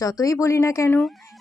যতই বলি না কেন,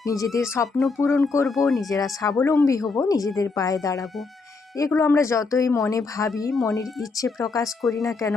নিজেদের স্বপ্ন পূরণ করব, নিজেরা স্বাবলম্বী হব, নিজেদের পায়ে দাঁড়াবো। এগুলো আমরা যতই মনে ভাবি, মনের ইচ্ছে প্রকাশ করি না কেন,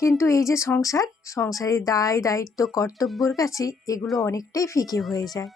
কিন্তু এই যে সংসার, সংসারের দায়, দায়িত্ব, কর্তব্যর কাছে এগুলো অনেকটাই ফিকে হয়ে যায়।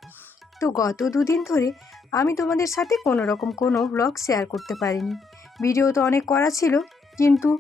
তো গত দুদিন ধরে আমি তোমাদের সাথে কোনো রকম কোনো ব্লগ শেয়ার করতে পারিনি। ভিডিও তো অনেক করা ছিল, কিন্তু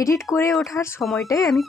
এডিট করে ওঠার সময়টাই আমি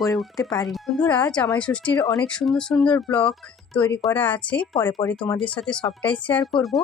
করে উঠতে পারি বন্ধুরা জামাই ষষ্ঠীর অনেক সুন্দর সুন্দর ব্লগ তৈরি করা আছে। পরে পরে তোমাদের সাথে সবটাই শেয়ার করব।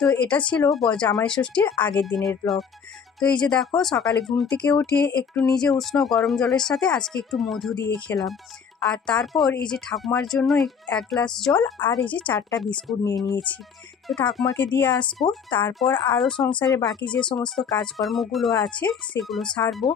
তো এটা ছিল জামাই ষষ্ঠীর আগের দিনের ব্লগ তো এই যে দেখো, সকালে ঘুম থেকে উঠে একটু নিজে উষ্ণ গরম জলের সাথে আজকে একটু মধু দিয়ে খেলাম। আর তারপর এই যে ঠাকুমার জন্য এক গ্লাস জল আর এই যে চারটা বিস্কুট নিয়ে নিয়েছি। তো ঠাকুমাকে দিয়ে আসব। তারপর আরও সংসারে বাকি যে সমস্ত কাজকর্মগুলো আছে, সেগুলো সারবো।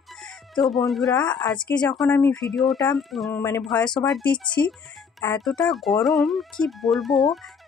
তো বন্ধুরা, আজকে যখন আমি ভিডিওটা মানে ভয়েস ওভার দিচ্ছি এতটা গরম কি বলব?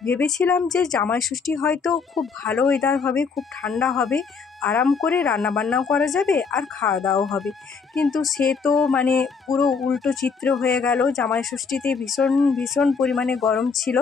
ভেবেছিলাম যে জামাই ষষ্ঠী হয়তো খুব ভালো ওয়েদার হবে, খুব ঠান্ডা হবে। আরাম করে রান্না বান্নাও করা যাবে আর খাওয়া দাওয়াও হবে। কিন্তু সে তো মানে পুরো উল্টো চিত্র হয়ে গেল। জামাই ষষ্ঠীতে ভীষণ ভীষণ পরিমাণে গরম ছিল।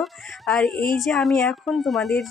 আর এই যে আমি এখন তোমাদের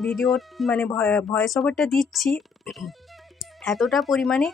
ভিডিও মানে ভয়েস ওভারটা দিচ্ছি। এতটা পরিমাণে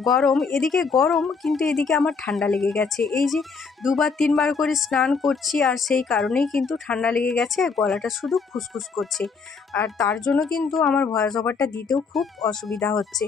গরম, এদিকে গরম কিন্তু এদিকে আমার ঠান্ডা লেগে গেছে। এই যে দুবার, তিনবার করে স্নান করছি আর সেই কারণেই কিন্তু ঠান্ডা লেগে গেছে, গলাটা শুধু খুসখুস করছে। আর তার জন্য কিন্তু আমার ভয়েস ওভারটা দিতেও খুব অসুবিধা হচ্ছে।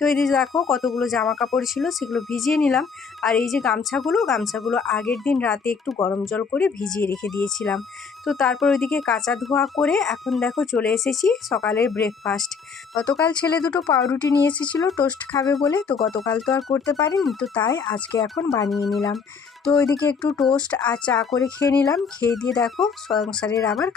তো এই যে দেখো কতগুলো জামা কাপড় ছিল, সেগুলো ভিজিয়ে নিলাম। আর এই যে গামছাগুলো গামছাগুলো আগের দিন রাতে একটু গরম জল করে ভিজিয়ে রেখে দিয়েছিলাম। তো তারপর ওইদিকে কাঁচা ধোয়া করে এখন দেখো চলে এসেছি সকালের ব্রেকফাস্ট গতকাল ছেলে দুটো পাউরুটি নিয়ে এসেছিল টোস্ট খাবে বলে, তো গতকাল তো আর করতে পারিনি, তো তাই আজকে এখন বানিয়ে নিলাম। তো ওইদিকে একটু টোস্ট আর চা করে খেয়ে নিলাম। খেয়ে দিয়ে দেখো সংসারের আবার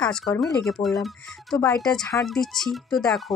কাজকর্মে লেগে পড়লাম। তো বাড়িটা ঝাঁট দিচ্ছি। তো দেখো,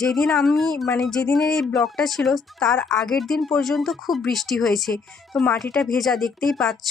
যেদিন আমি মানে যেদিনের এই ব্লগটা ছিল, তার আগের দিন পর্যন্ত খুব বৃষ্টি হয়েছে। তো মাটিটা ভেজা দেখতেই পাচ্ছ।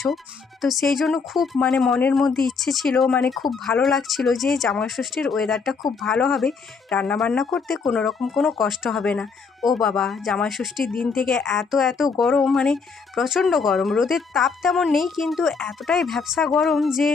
তো সেই জন্য খুব মানে মনের মধ্যে ইচ্ছে ছিল মানে খুব ভালো লাগছিল যে জামাই ষষ্ঠীর ওয়েদারটা খুব ভালো হবে। রান্না বান্না করতে কোনো রকম কোনো কষ্ট হবে না। ও বাবা জামাই ষষ্ঠীর দিন থেকে এত এত গরম মানে প্রচণ্ড গরম। রোদের তাপ তেমন নেই কিন্তু এতটাই ভ্যাবসা গরম যে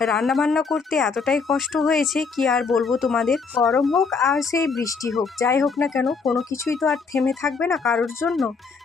রান্না বান্না করতে এতটাই কষ্ট হয়েছে কি আর বলব তোমাদের? গরম হোক আর সেই বৃষ্টি হোক, যাই হোক না কেন, কোনো কিছুই তো আর থেমে থাকবে না কারোর জন্য।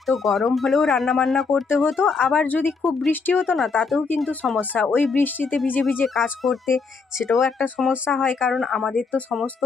তো গরম হলেও রান্না বান্না করতে হতো, আবার যদি খুব বৃষ্টি হতো না, তাতেও কিন্তু সমস্যা। ওই বৃষ্টিতে ভিজে ভিজে কাজ করতে সেটাও একটা সমস্যা হয়, কারণ আমাদের তো সমস্ত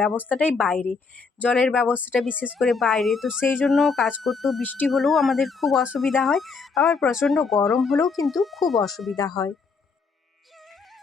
ব্যবস্থাটাই বাইরে। জলের ব্যবস্থাটা বিশেষ করে বাইরে, তো সেই জন্য কাজ করতেও বৃষ্টি হলেও আমাদের খুব অসুবিধা হয়, আবার প্রচণ্ড গরম হলেও কিন্তু খুব অসুবিধা হয়।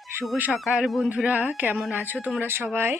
শুভ সকাল বন্ধুরা, কেমন আছো তোমরা সবাই?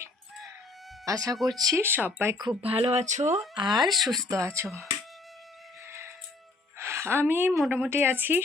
আশা করছি সবাই খুব ভালো আছো আর সুস্থ আছো। আমি মোটামুটি আছি।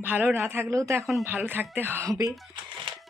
ভালো না থাকলেও তো এখন ভালো থাকতে হবে।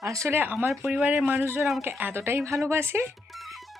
আসলে আমার পরিবারের মানুষজন আমাকে এতটাই ভালোবাসে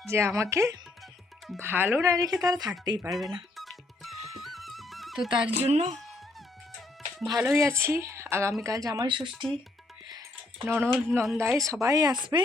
যে আমাকে ভালো না রেখে তারা থাকতেই পারবে না। তো তার জন্য ভালোই আছি। আগামীকাল জামাই ষষ্ঠী ননদ, নন্দাই, সবাই আসবে।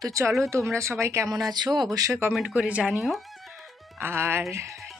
তো চলো, তোমরা সবাই কেমন আছো? অবশ্যই কমেন্ট করে জানিও। আর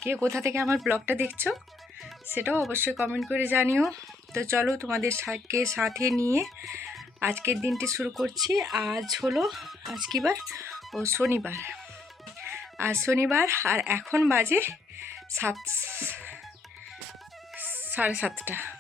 কে কোথা থেকে আমার ব্লগটা দেখছ, সেটাও অবশ্যই কমেন্ট করে জানিও। তো চলো, তোমাদের সাথে সাথে নিয়ে আজকের দিনটি শুরু করছি। আজ হলো, আজ কী বার? ও, শনিবার। আজ শনিবার, আর এখন বাজে সাত, সাড়ে সাতটা।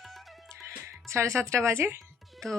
সাড়ে সাতটা বাজে। তো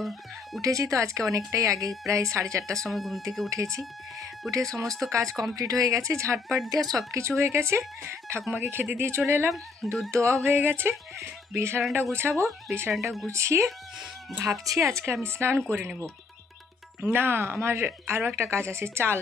উঠেছি তো আজকে অনেকটাই আগে, প্রায় সাড়ে চারটার সময় ঘুম থেকে উঠেছি। উঠে সমস্ত কাজ কমপ্লিট হয়ে গেছে, ঝাটপাট দেওয়া সব কিছু হয়ে গেছে। ঠাকুমাকে খেতে দিয়ে চলে এলাম, দুধ দেওয়া হয়ে গেছে। বিছানাটা গুছাবো, বিছানাটা গুছিয়ে ভাবছি আজকে আমি স্নান করে নেব। না, আমার আরও একটা কাজ আছে, চাল।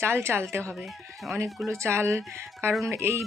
চাল চালতে হবে, অনেকগুলো চাল। কারণ এই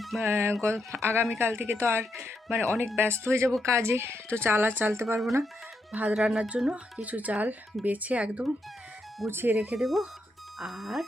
আগামীকাল থেকে তো আর মানে অনেক ব্যস্ত হয়ে যাব কাজে, তো চাল আর চালতে পারব না। ভাত রান্নার জন্য কিছু চাল বেছে একদম গুছিয়ে রেখে দেব। আর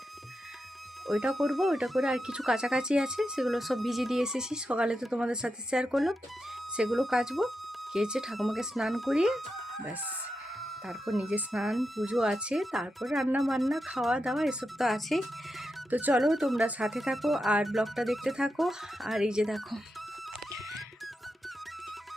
ওইটা করব, ওইটা করে আর কিছু কাছাকাছি আছে, সেগুলো সব ভিজিয়ে দিয়ে এসেছি। সকালে তো তোমাদের সাথে শেয়ার করলাম, সেগুলো কাচবো, কেচে ঠাকুমাকে স্নান করিয়ে, ব্যাস। তারপর নিজে স্নান, পুজো আছে, তারপর রান্না বান্না খাওয়া দাওয়া এসব তো আছেই। তো চলো তোমরা সাথে থাকো আর ব্লগটা দেখতে থাকো। আর এই যে দেখো,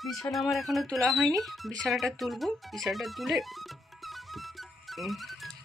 বিছানা আমার এখনও তোলা হয়নি। বিছানাটা তুলবো, বিছানাটা তুলে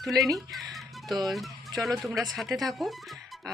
তুলে নিই। তো চলো তোমরা সাথে থাকো।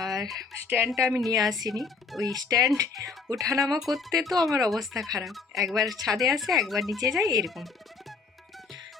আর স্ট্যান্ডটা আমি নিয়ে আসিনি। ওই স্ট্যান্ড ওঠানামা করতে তো আমার অবস্থা খারাপ। একবার ছাদে আসে, একবার নিচে যাই এরকম।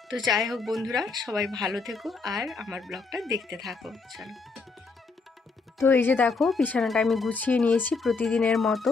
তো যাই হোক বন্ধুরা, সবাই ভালো থেকো আর আমার ব্লগটা দেখতে থাকো, চলো। তো এই যে দেখো, বিছানাটা আমি গুছিয়ে নিয়েছি প্রতিদিনের মতো।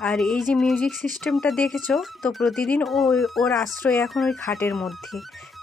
আর এই যে মিউজিক সিস্টেমটা দেখেছ, তো প্রতিদিন ও, ওর আশ্রয় এখন ওই খাটের মধ্যে।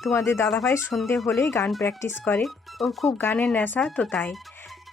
তোমাদের দাদাভাই সন্ধে হলেই গান প্র্যাকটিস করে। ও খুব গানের নেশা, তো তাই।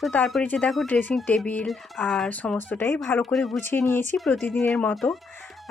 তো তারপরে যে দেখো ড্রেসিং টেবিল আর সমস্তটাই ভালো করে গুছিয়ে নিয়েছি প্রতিদিনের মতো।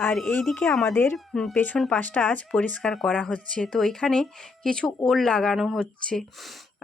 আর এই দিকে আমাদের পেছন পাশটা আজ পরিষ্কার করা হচ্ছে। তো এখানে কিছু ওল লাগানো হচ্ছে।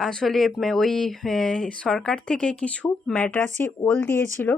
আসলে ওই সরকার থেকে কিছু ম্যাড্রাসি ওল দিয়েছিল।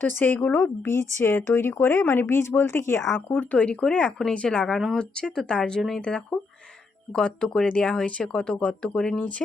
তো সেইগুলো বীজ তৈরি করে মানে বীজ বলতে কি, আকুর তৈরি করে এখন এই যে লাগানো হচ্ছে। তো তার জন্য এটা দেখো গর্ত করে দেওয়া হয়েছে, কত গর্ত করে নিয়েছে।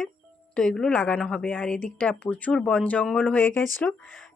তো এগুলো লাগানো হবে। আর এদিকটা প্রচুর বন জঙ্গল হয়ে গেছিল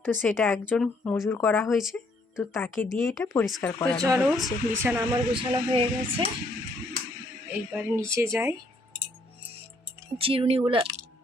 তো সেটা একজন মজুর করা হয়েছে তো তাকে দিয়ে এটা পরিষ্কার করা চলো বিছানা আমার গোছানো হয়ে গেছে। এইবারে নিচে যাই। চিরুনিগুলো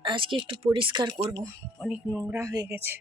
আজকে একটু পরিষ্কার করব অনেক নোংরা হয়ে গেছে।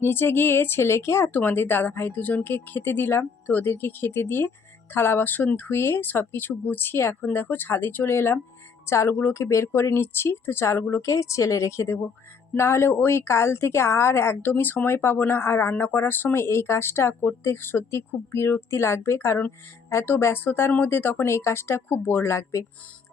নিচে গিয়ে ছেলেকে আর তোমাদের দাদা ভাই দুজনকে খেতে দিলাম তো ওদেরকে খেতে দিয়ে থালা বাসন ধুয়ে সব কিছু গুছিয়ে এখন দেখো ছাদে চলে এলাম। চালগুলোকে বের করে নিচ্ছি, তো চালগুলোকে চেলে রেখে দেবো। নাহলে ওই কাল থেকে আর একদমই সময় পাবো না, আর রান্না করার সময় এই কাজটা করতে সত্যি খুব বিরক্তি লাগবে, কারণ এত ব্যস্ততার মধ্যে তখন এই কাজটা খুব বোর লাগবে।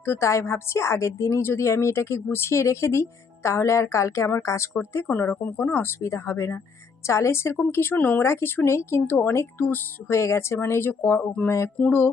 তো তাই ভাবছি আগের দিনই যদি আমি এটাকে গুছিয়ে রেখে দিই, তাহলে আর কালকে আমার কাজ করতে কোনো রকম কোনো অসুবিধা হবে না। চালে সেরকম কিছু নোংরা কিছু নেই, কিন্তু অনেক তুষ হয়ে গেছে। মানে এই যে মানে কুঁড়ো,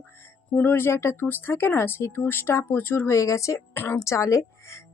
কুঁড়োর যে একটা তুষ থাকে না, সেই তুষটা প্রচুর হয়ে গেছে চালে।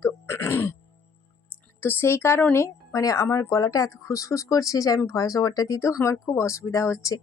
তো তো সেই কারণে মানে আমার গলাটা এত খুসখুস করছে যে আমি ভয়েস ওভারটা দিতেও আমার খুব অসুবিধা হচ্ছে।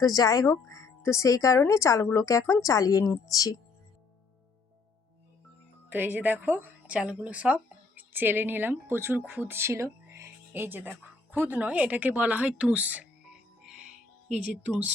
তো যাই হোক, তো সেই কারণে চালগুলোকে এখন চালিয়ে নিচ্ছি। তো এই যে দেখো, চালগুলো সব চেলে নিলাম। প্রচুর খুদ ছিল। এই যে দেখো। খুদ নয়, এটাকে বলা হয় তুষ এই যে তুষ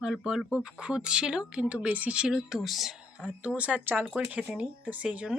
অল্প অল্প খুদ ছিল, কিন্তু বেশি ছিল তুষ আর তুষ আর চাল করে খেতে নেই, তো সেই জন্য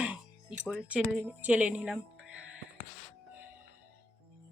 ই করে চেলে চেলে নিলাম।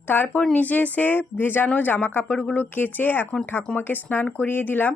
তারপর নিজে এসে ভেজানো জামা কাপড়গুলো কেচে এখন ঠাকুমাকে স্নান করিয়ে দিলাম।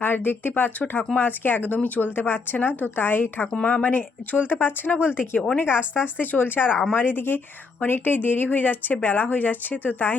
আর দেখতে পাচ্ছ ঠাকুমা আজকে একদমই চলতে পারছে না। তো তাই ঠাকুমা মানে চলতে পারছে না বলতে কি? অনেক আস্তে আস্তে চলছে আর আমার এদিকে অনেকটাই দেরি হয়ে যাচ্ছে, বেলা হয়ে যাচ্ছে। তো তাই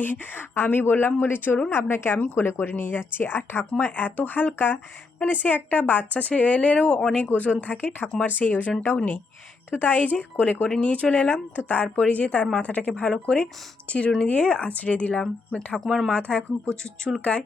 আমি বললাম বলে, চলুন আপনাকে আমি কোলে করে নিয়ে যাচ্ছি। আর ঠাকুমা এত হালকা মানে সে একটা বাচ্চা ছেলেরও অনেক ওজন থাকে, ঠাকুমার সেই ওজনটাও নেই। তো তাই যে কোলে করে নিয়ে চলে এলাম। তো তারপরে যে তার মাথাটাকে ভালো করে চিরুনি দিয়ে আছড়ে দিলাম। ঠাকুমার মাথা এখন প্রচুর চুলকায়।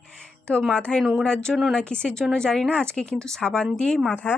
তো মাথায় নোংরার জন্য না কিসের জন্য জানি না, আজকে কিন্তু সাবান দিয়েই মাথা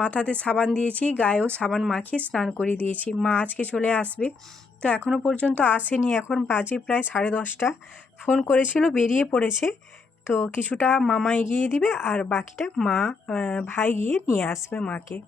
মাথাতে সাবান দিয়েছি, গায়েও সাবান মাখিয়ে স্নান করিয়ে দিয়েছি। মা আজকে চলে আসবে। তো এখনও পর্যন্ত আসেনি, এখন বাজে প্রায় সাড়ে দশটা। ফোন করেছিল, বেরিয়ে পড়েছে। তো কিছুটা মামা এগিয়ে দিবে আর বাকিটা মা ভাই গিয়ে নিয়ে আসবে মাকে।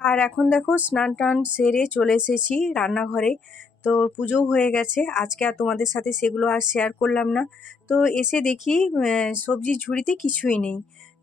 আর এখন দেখো স্নান টান সেরে চলে এসেছি রান্নাঘরে। তো পুজোও হয়ে গেছে। আজকে আর তোমাদের সাথে সেগুলো আর শেয়ার করলাম না। তো এসে দেখি আহ, সবজির ঝুড়িতে কিছুই নেই।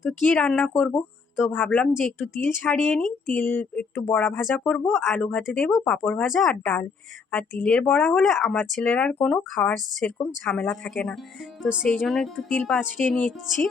তো কি রান্না করব? তো ভাবলাম যে একটু তিল ছাড়িয়ে নিই। তিল একটু বড়া ভাজা করব আলু ভাতে দেবো পাঁপড় ভাজা আর ডাল। আর তিলের বড়া হলে আমার ছেলের আর কোনো খাওয়ার সেরকম ঝামেলা থাকে না। তো সেই জন্য একটু তিল পাছড়িয়ে নিচ্ছি।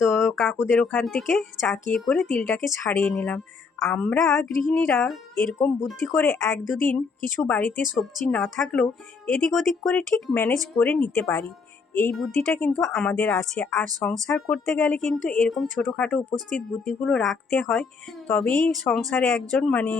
তো কাকুদের ওখান থেকে চাকিয়ে করে তিলটাকে ছাড়িয়ে নিলাম। আমরা গৃহিণীরা এরকম বুদ্ধি করে এক দুদিন কিছু বাড়িতে সবজি না থাকলেও এদিক ওদিক করে ঠিক ম্যানেজ করে নিতে পারি। এই বুদ্ধিটা কিন্তু আমাদের আছে। আর সংসার করতে গেলে কিন্তু এরকম ছোটোখাটো উপস্থিত বুদ্ধিগুলো রাখতে হয়। তবেই সংসারে একজন মানে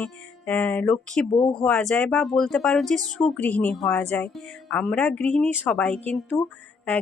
লক্ষ্মী বউ হওয়া যায় বা বলতে পারো যে সুগৃহিণী হওয়া যায়। আমরা গৃহিণী সবাই, কিন্তু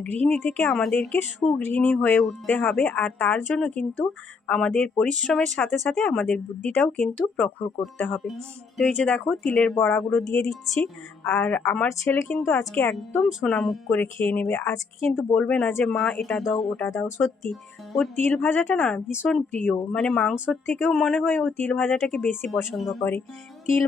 গৃহিণী থেকে আমাদেরকে সুগৃহিণী হয়ে উঠতে হবে। আর তার জন্য কিন্তু আমাদের পরিশ্রমের সাথে সাথে আমাদের বুদ্ধিটাও কিন্তু প্রখর করতে হবে। তো এই যে দেখো, তিলের বড়াগুলো দিয়ে দিচ্ছি। আর আমার ছেলে কিন্তু আজকে একদম সোনামুখ করে খেয়ে নেবে। আজকে কিন্তু বলবে না যে, মা, এটা দাও, ওটা দাও। সত্যি ও তিল ভাজাটা না ভীষণ প্রিয়। মানে মাংসর থেকেও মনে হয় ও তিল ভাজাটাকে বেশি পছন্দ করে। তিল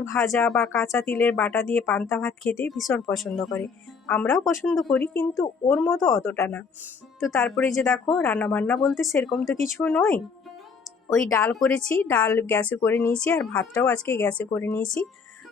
ভাজা বা কাঁচা তিলের বাটা দিয়ে পান্তা ভাত খেতে ভীষণ পছন্দ করে। আমরাও পছন্দ করি, কিন্তু ওর মতো অতটা না। তো তারপরে যে দেখো রান্না বান্না বলতে সেরকম তো কিছু নয়। ওই ডাল করেছি, ডাল গ্যাসে করে নিয়েছি আর ভাতটাও আজকে গ্যাসে করে নিয়েছি।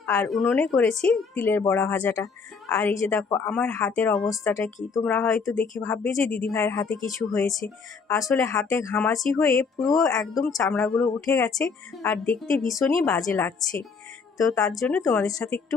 আর উনুনে করেছি তিলের বড়া ভাজাটা। আর এই যে দেখো, আমার হাতের অবস্থাটা কি? তোমরা হয়তো দেখে ভাববে যে দিদিভাইয়ের হাতে কিছু হয়েছে। আসলে হাতে ঘামাচি হয়ে পুরো একদম চামড়াগুলো উঠে গেছে আর দেখতে ভীষণই বাজে লাগছে। তো তার জন্য তোমাদের সাথে একটু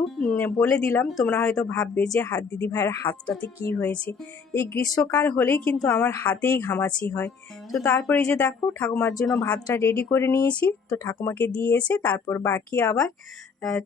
বলে দিলাম। তোমরা হয়তো ভাববে যে, হাত দিদি ভাইয়ের হাতটাতে কি হয়েছে? এই গ্রীষ্মকাল হলেই কিন্তু আমার হাতেই ঘামাচি হয়। তো তারপরে যে দেখো, ঠাকুমার জন্য ভাতটা রেডি করে নিয়েছি। তো ঠাকুমাকে দিয়ে এসে তারপর বাকি আবার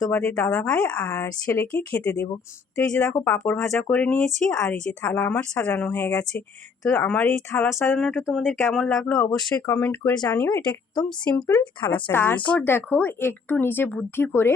তোমাদের দাদা ভাই আর ছেলেকে খেতে দেব। তো এই যে দেখো পাঁপড় ভাজা করে নিয়েছি আর এই যে থালা আমার সাজানো হয়ে গেছে। তো আমার এই থালা সাজানোটা তোমাদের কেমন লাগল অবশ্যই কমেন্ট করে জানিও। এটা একদম সিম্পল থালা তারপর দেখো একটু নিজে বুদ্ধি করে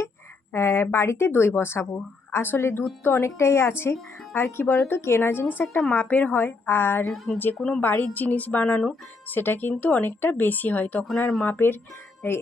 বাড়িতে দই বসাবো। আসলে দুধ তো অনেকটাই আছে। আর কি বলতো কেনা জিনিস একটা মাপের হয় আর যে কোনো বাড়ির জিনিস বানানো সেটা কিন্তু অনেকটা বেশি হয়। তখন আর মাপের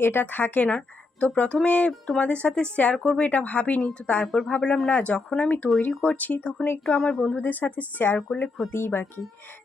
এটা থাকে না। তো প্রথমে তোমাদের সাথে শেয়ার করব, এটা ভাবিনি। তো তারপর ভাবলাম, না, যখন আমি তৈরি করছি, তখন একটু আমার বন্ধুদের সাথে শেয়ার করলে ক্ষতিই বাকি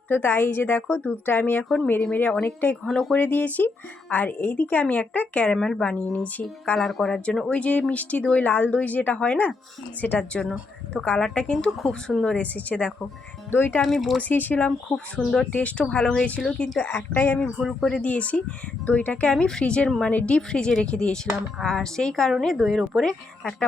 তো তাই যে দেখো, দুধটা আমি এখন মেরে মেরে অনেকটাই ঘন করে দিয়েছি। আর এইদিকে আমি একটা ক্যারামেল বানিয়ে নিয়েছি কালার করার জন্য। ওই যে মিষ্টি দই, লাল দই যেটা হয় না, সেটার জন্য। তো কালারটা কিন্তু খুব সুন্দর এসেছে, দেখো। দইটা আমি বসিয়েছিলাম, খুব সুন্দর টেস্টও ভালো হয়েছিল। কিন্তু একটাই আমি ভুল করে দিয়েছি, দইটাকে আমি ফ্রিজের মানে ডিপ ফ্রিজে রেখে দিয়েছিলাম। আর সেই কারণে দইয়ের ওপরে একটা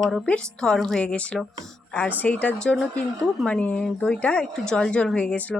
বরফের স্তর হয়ে গেছিল। আর সেইটার জন্য কিন্তু মানে দইটা একটু জল জল হয়ে গেছিল।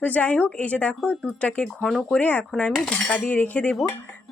তো যাই হোক, এই যে দেখো দুধটাকে ঘন করে এখন আমি ঢাকা দিয়ে রেখে দেবো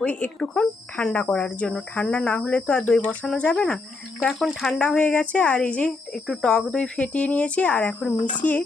ওই একটুক্ষণ ঠান্ডা করার জন্য। ঠান্ডা না হলে তো আর দই বসানো যাবে না। তো এখন ঠান্ডা হয়ে গেছে আর এই যে একটু টক দই ফেটিয়ে নিয়েছি আর এখন মিশিয়ে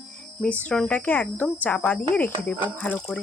মিশ্রণটাকে একদম চাপা দিয়ে রেখে দেবো ভালো করে।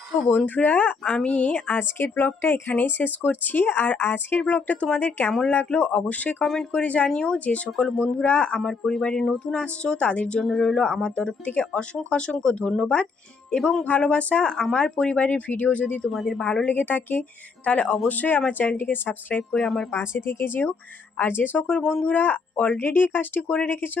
তো বন্ধুরা, আমি আজকের ব্লগটা এখানেই শেষ করছি। আর আজকের ব্লগটা তোমাদের কেমন লাগল অবশ্যই কমেন্ট করে জানিও। যে সকল বন্ধুরা আমার পরিবারে নতুন আসছো, তাদের জন্য রইল আমার তরফ থেকে অসংখ্য অসংখ্য ধন্যবাদ। এবং ভালোবাসা আমার পরিবারের ভিডিও যদি তোমাদের ভালো লেগে থাকে, তাহলে অবশ্যই আমার চ্যানেলটিকে সাবস্ক্রাইব করে আমার পাশে থেকে যেও। আর যে সকল বন্ধুরা অলরেডি কাজটি করে রেখেছো,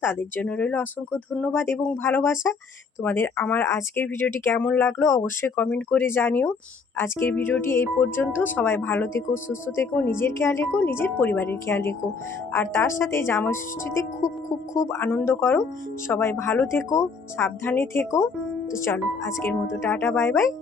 তাদের জন্য রইল অসংখ্য ধন্যবাদ এবং ভালোবাসা। তোমাদের আমার আজকের ভিডিওটি কেমন লাগল অবশ্যই কমেন্ট করে জানিও। আজকের ভিডিওটি এই পর্যন্ত। সবাই ভালো থেকো, সুস্থ থেকো, নিজের খেয়াল রেখো, নিজের পরিবারের খেয়াল রেখো। আর তার সাথে জামা ষষ্ঠীতে খুব খুব খুব আনন্দ করো। সবাই ভালো থেকো, সাবধানে থেকো। তো চলো, আজকের মতো টাটা, বাই বাই।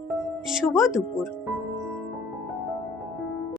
শুভ দুপুর।